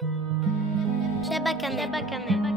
Shabakane. Shabakane.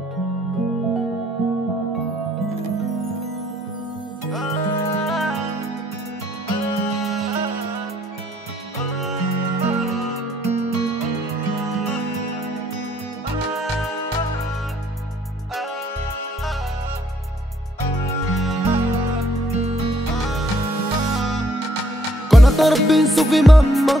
كنا ربي نصوفي ماما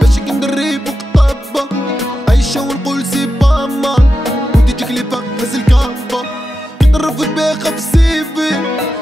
باش كندرب وقطابة عايشة ونقول سي باما ودي تجيك لي فاق هز الكابة. كنرفض باقة في سيفي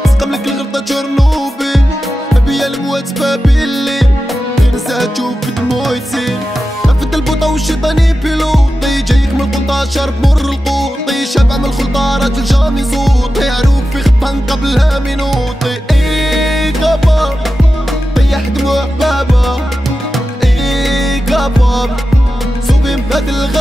سقم لك الغلطة تشرنوبي. نبيا الموات بابيلي غير نساها تشوف بدموع تسيل نفد البوطة والشيطاني بيلوطي جايك من القنطة شارب مر القوطي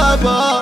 الغابة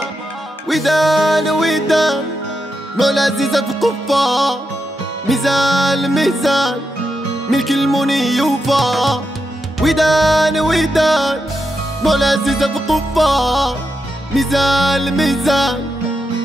ودان ودان مولا عزيزة في قفة. ميزان ميزان ملك المني يوفى. ودان ودان مولا عزيزة في قفة. ميزان ميزان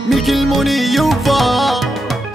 ملك المني يوفى.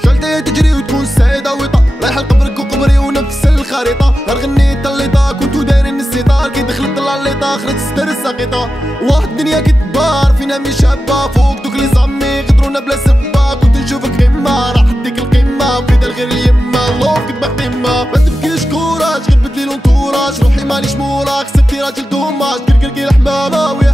شلتي تجري وتكون سعيدة وطا. رايحة لقبرك وقبري ونفس الخريطة. نهار غنيت الليطة كنتو دايرين السيطار كي دخلت طلع الليطة خرجت ستر الساقطة. واحد الدنيا كتبار مي شابة فوق دوك لي زامي غدرونا بلا سبة كنت نشوفك غيما راح ديك القمة. في دار غير اليما الله كتبقى قمة ما تبكيش كوراج غير بدلي لونتوراج روحي مانيش موراك سبتي راجل دوماج كركركي الحمامة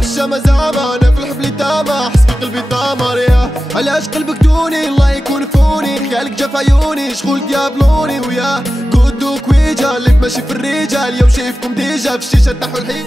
الشامة زعما أنا في الحفل تامة حس في قلبي دامر يا علاش قلبك دوني؟ الله يكون فوني. خيالك جا في عيوني. شغل ديابلوني. ويا كودو كويجا اللي ماشي في الرجال. يوم شايفكم ديجا. في الشيشة تحو الحيط.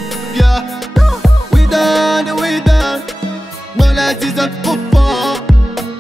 عزيزة قفة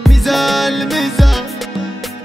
ميزان الميزان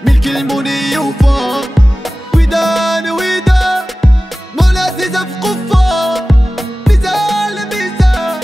ملك المني يوفى ودان ودان مولا عزيزة قفة ميزان الميزان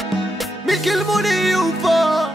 ملك المني يوفى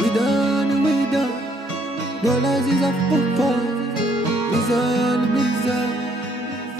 ودان ودان مولا عزيزة قفة ميزان ميزان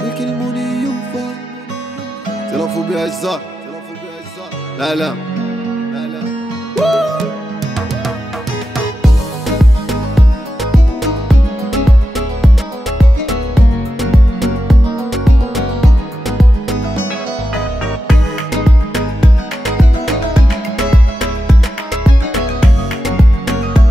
ملك المني يوفى تلفوا بها الزهر لا لا. لا لا.